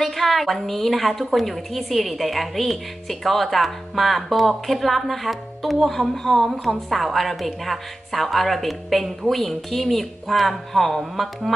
วัสดีค่ะ วันนี้นะคะทุกคนอยู่ที่ซีรีส์ไดอารี่สิก็จะมาบอกเคล็ดลับนะคะ ตัวหอมๆของสาวอาราบิกนะคะ สาวอาราบิกเป็นผู้หญิงที่มีความหอม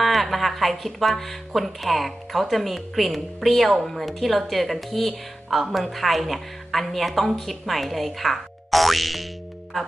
มากๆนะคะ ใครคิดว่าคนแขกเขาจะมีกลิ่นเปรี้ยวเหมือนที่เราเจอกันที่เเมืองไทยเนี่ย อันเนี้ยต้องคิดใหม่เลยค่ะ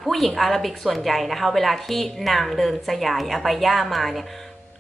ผู้หญิงอาราบิกส่วนใหญ่นะคะ เวลาที่นางเดินสยายอบายามาเนี่ย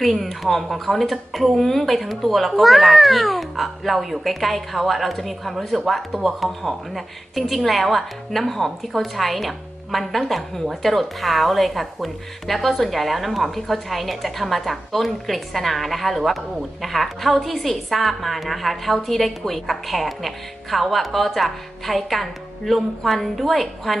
กลิ่นหอมของเขาเนี่ยจะคลุ้งไปทั้งตัวแล้วก็เวลาที่เอ่อเราอยู่ใกล้ ๆเขาอะเราจะมีความรู้สึกว่าตัวเขาหอมเนี่ยจริง ๆ แล้วอะน้ำหอมที่เขาใช้เนี่ยมันตั้งแต่หัวจรดเท้าเลยค่ะคุณ แล้วก็ส่วนใหญ่แล้วน้ำหอมที่เขาใช้เนี่ยจะทำมาจากต้นกฤษณานะคะ หรือว่าอูดนะคะ เท่าที่สิทราบมานะคะ เท่าที่ได้คุยกับแขกเนี่ยเขาอะก็จะใช้การ ลมควันด้วยควัน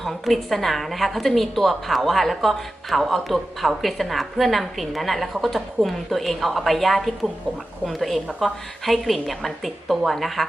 ของกฤษณานะคะเขาจะมีตัวเผาค่ะแล้วก็เผาเอาตัวเผากฤษณาเพื่อนำกลิ่นนั้นอะแล้วเขาก็จะคุมตัวเองเอาอบายาที่คลุมผมคุมตัวเอง แล้วก็ให้กลิ่นเนี่ยมันติดตัวนะคะ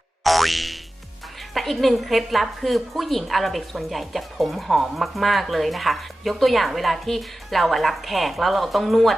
แต่อีกหนึ่งเคล็ดลับคือผู้หญิงอาราบิกส่วนใหญ่จะผมหอมมาก ๆเลยนะคะ ยกตัวอย่างเวลาที่เรารับแขกแล้วเราต้องนวด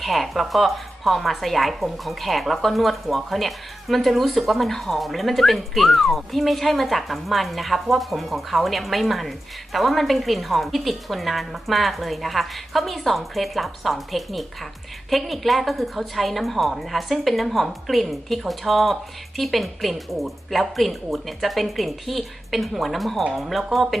แขกแล้วก็ อมาสยายผมของแขกแล้วก็นวดหัวเขาเนี่ยมันจะรู้สึกว่ามันหอม แล้วมันจะเป็นกลิ่นหอมที่ไม่ใช่มาจากน้ำมันนะคะเพราะว่าผมของเขาเนี่ยไม่มัน แต่ว่ามันเป็นกลิ่นหอมที่ติดทนนานมาก ๆเลยนะคะเขามี 2 เคล็ดลับ 2 เทคนิคค่ะ เทคนิคแรกก็คือเขาใช้น้ำหอมนะคะ ซึ่งเป็นน้ำหอมกลิ่นที่เขาชอบ ที่เป็นกลิ่นอูดแล้วกลิ่นอูดเนี่ยจะเป็นกลิ่นที่เป็นหัวน้ำหอม แล้วก็เป็น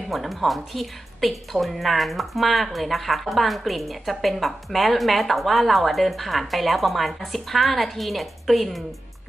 หัวน้ำหอมที่ ติดทนนานมาก ๆ เลยนะคะ บางกลิ่นเนี่ยจะเป็นแบบแม้แม้แต่ว่าเราอะเดินผ่านไปแล้วประมาณ 15 นาทีเนี่ยกลิ่น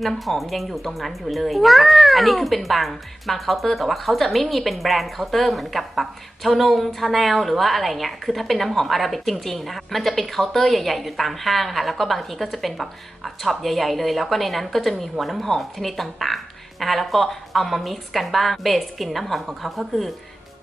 น้ำหอมยังอยู่ตรงนั้นอยู่เลยนะคะ อันนี้คือเป็นบางบางเคาน์เตอร์แต่ว่าเขาจะไม่มีเป็นแบรนด์เคาน์เตอร์เหมือนกับแบบชานงชาแนลหรือว่าอะไรเงี้ย คือถ้าเป็นน้ำหอมอาราบิกจริงๆนะคะ มันจะเป็นเคาน์เตอร์ใหญ่ๆอยู่ตามห้างค่ะ แล้วก็บางทีก็จะเป็นแบบอะช็อปใหญ่ๆเลย แล้วก็ในนั้นก็จะมีหัวน้ำหอมชนิดต่างๆนะคะ แล้วก็เอามา mix กันบ้าง เบสกลิ่นน้ำหอมของเขาก็คือ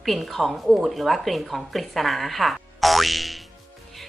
กลิ่นของอูดหรือว่ากลิ่นของกฤษณาค่ะ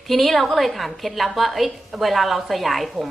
ทีนี้เราก็เลยถามเคล็ดลับว่าเอ้ยเวลาเราสยายผม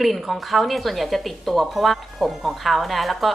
กลิ่นของเขาเนี่ยส่วนใหญ่จะติดตัว เพราะว่าผมของเขานะแล้วก็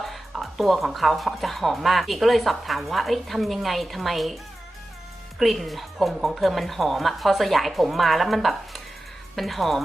ตัวของเขาจะหอมมากอีกก็เลยสอบถามว่า เอ้ยทำยังไงทำไมกลิ่นผมของเธอมันหอมอะพอสยายผมมาแล้วมันแบบมันหอม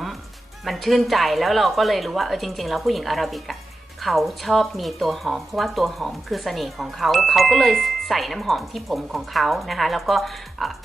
มันชื่นใจแล้วเราก็เลยรู้ว่าเออจริง ๆ แล้วผู้หญิงอาราบิกอะ เขาชอบมีตัวหอม เพราะว่าตัวหอมคือเสน่ห์ของเขา เขาก็เลยใส่น้ำหอมที่ผมของเขานะคะ แล้วก็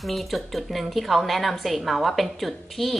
มีจุดจุดหนึ่งที่เขาแนะนำสิริมาว่าเป็นจุดที่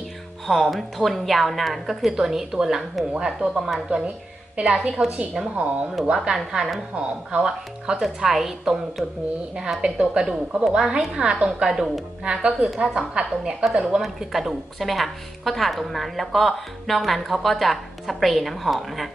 หอมทนยาวนานก็คือตัวนี้ตัวหลังหูค่ะ ตัวประมาณตัวนี้ เวลาที่เขาฉีดน้ำหอม หรือว่าการทาน้ำหอมเขาอะเขาจะใช้ตรงจุดนี้นะคะ เป็นตัวกระดูกเขาบอกว่าให้ทาตรงกระดูกนะคะก็คือถ้าสัมผัสตรงเนี้ยก็จะรู้ว่ามันคือกระดูกใช่ไหมคะเขาทาตรงนั้นแล้วก็นอกนั้นเขาก็จะสเปรย์น้ำหอมนะคะ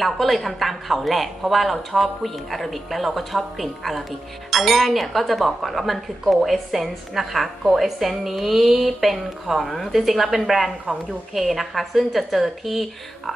เราก็เลยทำตามเขาแหละ เพราะว่าเราชอบผู้หญิงอาราบิก แล้วเราก็ชอบกลิ่นอาราบิก อันแรกเนี่ยก็จะบอกก่อนว่ามันคือ Go Essence นะคะ Go Essence นี้เป็นของจริงๆแล้วเป็นแบรนด์ของ UK นะคะ ซึ่งจะเจอที่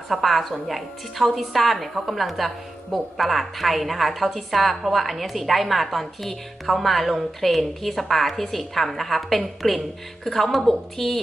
สปาส่วนใหญ่ที่เท่าที่ทราบเนี่ยเขากำลังจะบุกตลาดไทยนะคะ เท่าที่ทราบ เพราะว่าอันนี้สิได้มาตอนที่เขามาลงเทรนที่สปาที่สิทำนะคะ เป็นกลิ่น คือเขามาบุกที่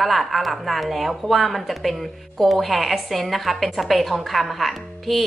ตลาดอาหรับนานแล้ว เพราะว่ามันจะเป็น Go Hair Essence นะคะ เป็นสเปรย์ทองคำค่ะที่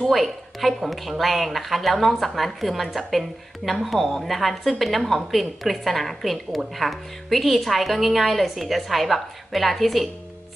ช่วยให้ผมแข็งแรงนะคะ แล้วนอกจากนั้นคือมันจะเป็นน้ำหอมนะคะ ซึ่งเป็นน้ำหอมกลิ่นกฤษณากลิ่นอูดนะคะ วิธีใช้ก็ง่าย ๆ เลยสิจะใช้แบบเวลาที่สิ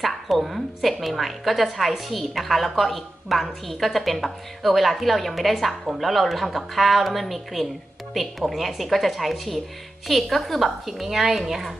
สระผมเสร็จใหม่ ๆ ก็จะใช้ฉีดนะคะ แล้วก็อีกบางทีก็จะเป็นแบบเออเวลาที่เรายังไม่ได้สระผมแล้วเราทำกับข้าวแล้วมันมีกลิ่นติดผมเนี้ยสิก็จะใช้ฉีด ฉีดก็คือแบบฉีดง่ายๆอย่างเงี้ยค่ะ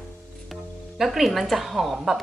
แล้วกลิ่นมันจะหอมแบบ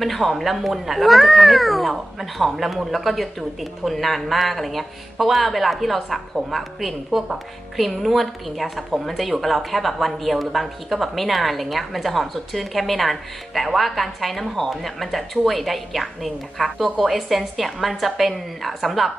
มันหอมละมุนอะแล้วมันจะทำให้ผมเรา มันหอมละมุนแล้วก็ยืดอยู่ติดทนนานมากอะไรเงี้ย เพราะว่าเวลาที่เราสระผมอะกลิ่นพวกแบบครีมนวดกลิ่นยาสระผม มันจะอยู่กับเราแค่แบบวันเดียว หรือบางทีก็แบบไม่นานอะไรเงี้ยมันจะหอมสดชื่นแค่ไม่นาน แต่ว่าการใช้น้ำหอมเนี่ยมันจะช่วยได้อีกอย่างหนึ่งนะคะ ตัว Go Essence เนี่ยมันจะเป็นอะสำหรับ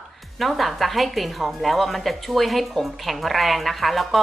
นอกจากจะให้กลิ่นหอมแล้วอะมันจะช่วยให้ผมแข็งแรงนะคะ แล้วก็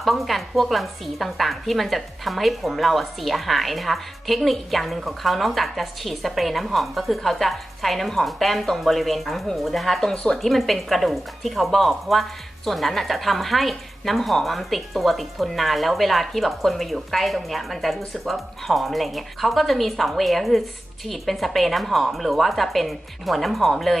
ป้องกันพวกรังสีต่างๆ ที่มันจะทำให้ผมเราอะเสียหายนะคะ เทคนิคอีกอย่างหนึ่งของเขานอกจากจะฉีดสเปรย์น้ำหอมก็คือเขาจะใช้น้ำหอมแต้มตรงบริเวณหางหูนะคะ ตรงส่วนที่มันเป็นกระดูกที่เขาบอกเพราะว่า ส่วนนั้นอะจะทำให้น้ำหอมมันติดตัวติดทนนาน แล้วเวลาที่แบบคนมาอยู่ใกล้ตรงเนี้ยมันจะรู้สึกว่าหอมอะไรเงี้ยเขาก็จะมี2เวย์ก็คือฉีดเป็นสเปรย์น้ำหอม หรือว่าจะเป็นหัวน้ำหอมเลย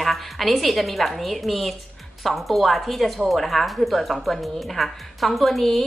นะคะ อันนี้สิจะมีแบบนี้มี 2 ตัวที่จะโชว์นะคะ คือตัว 2 ตัวนี้นะคะสองตัวนี้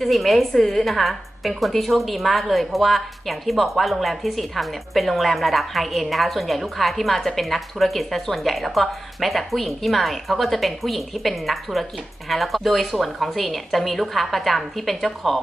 จะสิไม่ได้ซื้อนะคะ เป็นคนที่โชคดีมากเลย เพราะว่าอย่างที่บอกว่าโรงแรมที่สิทำเนี่ยเป็นโรงแรมระดับไฮเอ็นนะคะ ส่วนใหญ่ลูกค้าที่มาจะเป็นนักธุรกิจซะส่วนใหญ่แล้วก็แม้แต่ผู้หญิงที่มาเขาก็จะเป็นผู้หญิงที่เป็นนักธุรกิจนะคะแล้วก็โดยส่วนของสิเนี่ยจะมีลูกค้าประจำที่เป็นเจ้าของ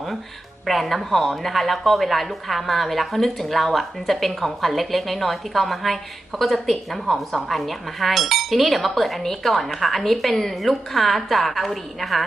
แบรนด์น้ำหอมนะคะ แล้วก็เวลาลูกค้ามาเวลาเขานึกถึงเราอะ่ะมันจะเป็นของขวัญเล็กๆ น้อยๆที่เขามาให้ เขาก็จะติดน้ำหอม 2 อันเนี้ยมาให้ ทีนี้เดี๋ยวมาเปิดอันนี้ก่อนนะคะ อันนี้เป็นลูกค้าจากซาอุดีนะคะ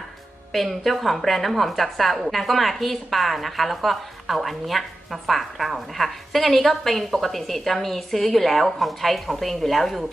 เป็นเจ้าของแบรนด์น้ำหอมจากซาอุนางก็มาที่สปานะคะ แล้วก็เอาอันเนี้ยมาฝากเรานะคะ ซึ่งอันนี้ก็เป็นปกติสิจะมีซื้ออยู่แล้วของใช้ของตัวเองอยู่แล้วอยู่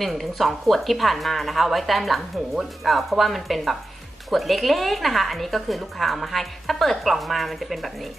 1 1ถึง2ขวดที่ผ่านมานะคะ ไว้แต้มหลังหูเเพราะว่ามันเป็นแบบขวดเล็กๆนะคะ อันนี้ก็คือลูกค้าเอามาให้ ถ้าเปิดกล่องมามันจะเป็นแบบนี้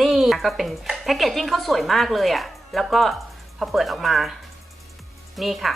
นี่ก็เป็นแพคเกจจิ้งเขาสวยมากเลยอะ่ะ แล้วก็พอเปิดออกมา นี่ค่ะ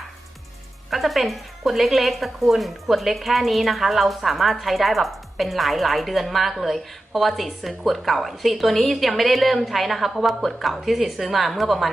ก็จะเป็นขวดเล็กๆแต่คุณขวดเล็กแค่นี้นะคะ เราสามารถใช้ได้แบบเป็นหลายหลายๆเดือนมากเลย เพราะว่าสิซื้อขวดเก่าอะสิตัวนี้ยังไม่ได้เริ่มใช้นะคะ เพราะว่าขวดเก่าที่สิซื้อมาเมื่อประมาณ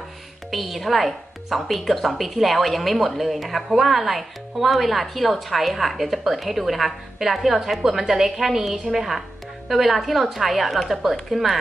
ปีเท่าไหร่2 ปีเกือบ 2 ปีที่แล้วอะยังไม่หมดเลยนะคะ เพราะว่าอะไรเพราะว่าเวลาที่เราใช้ค่ะ เดี๋ยวจะเปิดให้ดูนะคะ เวลาที่เราใช้ขวดมันจะเล็กแค่นี้ใช่ไหมคะแต่เวลาที่เราใช้อะเราจะเปิดขึ้นมา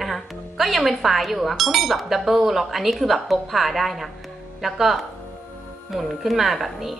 นะคะก็ยังเป็นฝาอยู่อะเขามีแบบดับเบิลล็อกอันนี้คือแบบพกพาได้นะแล้วก็ หมุนขึ้นมาแบบนี้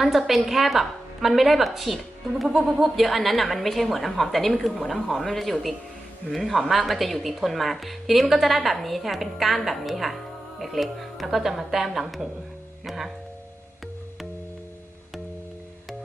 มันจะเป็นแค่แบบมันไม่ได้แบบฉีดปุ๊บปุ๊บปุ๊บปุ๊บเยอะอันนั้นอะมันไม่ใช่หัวน้ำหอมแต่นี่มันคือหัวน้ำหอมมันจะอยู่ติดหืมหอมมากมันจะอยู่ติดทนมา ทีนี้มันก็จะได้แบบนี้ใช่ไหมเป็นก้านแบบนี้ค่ะ เล็กๆ แล้วก็จะมาแต้มหลังหูนะคะ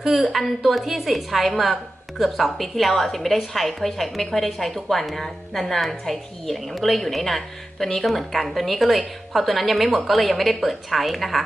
คืออันตัวที่สิใช้มา เกือบ 2 ปีที่แล้วอะสิไม่ได้ใช้ค่อยใช้ไม่ค่อยได้ใช้ทุกวันนะนานๆใช้ทีอะไรเงี้ยมันก็เลยอยู่ได้นาน ตัวนี้ก็เหมือนกัน ตัวนี้ก็เลยพอตัวนั้นยังไม่หมดก็เลยยังไม่ได้เปิดใช้นะคะ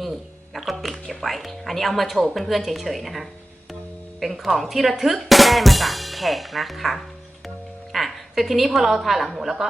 นี่แล้วก็ปิดเก็บไว้ อันนี้เอามาโชว์เพื่อนๆเฉยๆนะคะ เป็นของที่ระทึกได้มาจากแขกนะคะอะเสร็จทีนี้พอเราทาหลังหูแล้วก็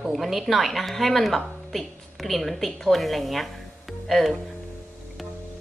ถูมันนิดหน่อยนะ ให้มันแบบติดกลิ่นมันติดทนอะไรเงี้ย เออ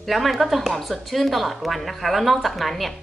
แล้วมันก็จะหอมสดชื่นตลอดวันนะคะ แล้วนอกจากนั้นเนี่ย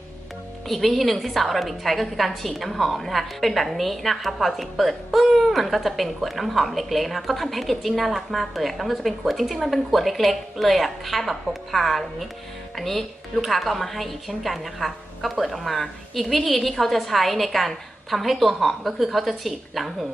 อีกวิธีหนึ่งที่สาวอาราบิกใช้ก็คือการฉีดน้ำหอมนะคะ เป็นแบบนี้นะคะ พอสิเปิดปึ้ง มันก็จะเป็นขวดน้ำหอมเล็กๆนะคะ ก็ทำแพคเกจจิ้งน่ารักมากเลยอะต้องก็จะเป็นขวดจริง ๆ มันเป็นขวดเล็ก ๆ เลยอะแค่แบบพกพาอะไรอย่างนี้ อันนี้ลูกค้าก็เอามาให้อีกเช่นกันนะคะ ก็เปิดออกมา อีกวิธีที่เขาจะใช้ในการทำให้ตัวหอมก็คือเขาจะฉีดหลังหู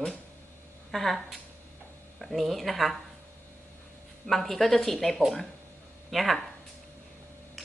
นะคะแบบนี้นะคะ บางทีก็จะฉีดในผมเนี่ยค่ะ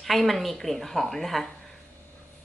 ให้มันมีกลิ่นหอมนะคะ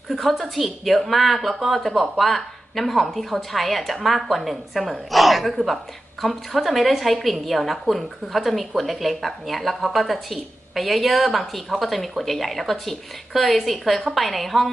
คือเขาจะฉีดเยอะมากแล้วก็จะบอกว่าน้ำหอมที่เขาใช้อะจะมากกว่าหนึ่งเสมอนะคะก็คือแบบเขาเขาจะไม่ได้ใช้กลิ่นเดียวนะคุณ คือเขาจะมีขวดเล็ก ๆ แบบเนี้ยแล้วเขาก็จะฉีดไปเยอะๆ บางทีเขาก็จะมีขวดใหญ่ๆ แล้วก็ฉีด เคยสิ เคยเข้าไปในห้อง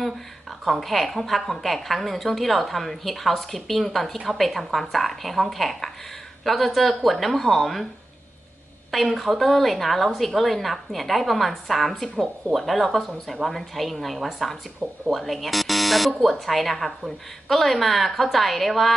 ของแขก ห้องพักของแขกครั้งหนึ่งช่วงที่เราทำ hit housekeeping ตอนที่เข้าไปทำความสะอาดให้ห้องแขกอะเราจะเจอขวดน้ำหอม เต็มเคาน์เตอร์เลยนะ แล้วสิก็เลยนับเนี่ยได้ประมาณ 36 ขวด แล้วเราก็สงสัยว่ามันใช้ยังไงวะ36 ขวดอะไรเงี้ย แล้วทุกขวดใช้นะคะคุณ ก็เลยมาเข้าใจได้ว่า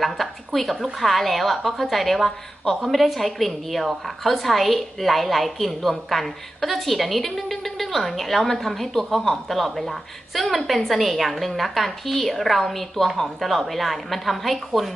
หลังจากที่คุยกับลูกค้าแล้วอะก็เข้าใจได้ว่าอ๋อเขาไม่ได้ใช้กลิ่นเดียวค่ะ เขาใช้หลาย ๆ กลิ่นรวมกัน ก็จะฉีดอันนี้ดึงดึงดึงดึงดึงอย่างเงี้ย แล้วมันทำให้ตัวเขาหอมตลอดเวลา ซึ่งมันเป็นเสน่ห์อย่างหนึ่งนะ การที่เรามีตัวหอมตลอดเวลาเนี่ย มันทำให้คน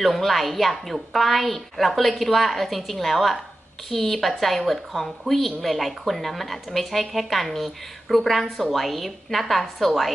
หลงไหลอยากอยู่ใกล้ เราก็เลยคิดว่าเออจริง ๆ แล้วอะ คีย์ปัจจัยเวิร์ดของผู้หญิงหลาย ๆ คนนะ มันอาจจะไม่ใช่แค่การมีรูปร่างสวย หน้าตาสวย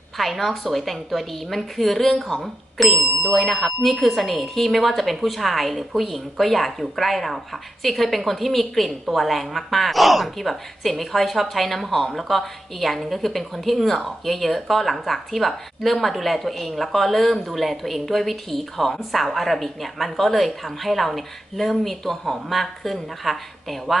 ภายนอกสวยแต่งตัวดี มันคือเรื่องของกลิ่นด้วยนะคะนี่คือเสน่ห์ที่ไม่ว่าจะเป็นผู้ชายหรือผู้หญิงก็อยากอยู่ใกล้เราค่ะสิเคยเป็นคนที่มีกลิ่นตัวแรงมากๆด้วยความที่แบบสิไม่ค่อยชอบใช้น้ำหอม แล้วก็อีกอย่างหนึ่งก็คือเป็นคนที่เหงื่อออกเยอะ ๆ ก็หลังจากที่แบบเริ่มมาดูแลตัวเอง แล้วก็เริ่มดูแลตัวเองด้วยวิถีของสาวอาราบิกเนี่ยมันก็เลยทำให้เราเนี่ยเริ่มมีตัวหอมมากขึ้นนะคะ แต่ว่า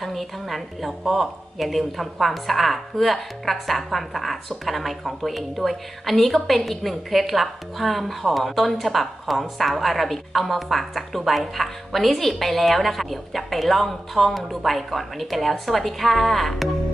ทั้งนี้ทั้งนั้นเราก็ อย่าลืมทำความสะอาดเพื่อรักษาความสะอาดสุขอนามัยของตัวเองด้วย อันนี้ก็เป็นอีกหนึ่งเคล็ดลับความหอมต้นฉบับของสาวอาราบิกเอามาฝากจากดูไบค่ะ วันนี้สิไปแล้วนะคะ เดี๋ยวจะไปล่องท่องดูไบก่อนวันนี้ไปแล้ว สวัสดีค่ะ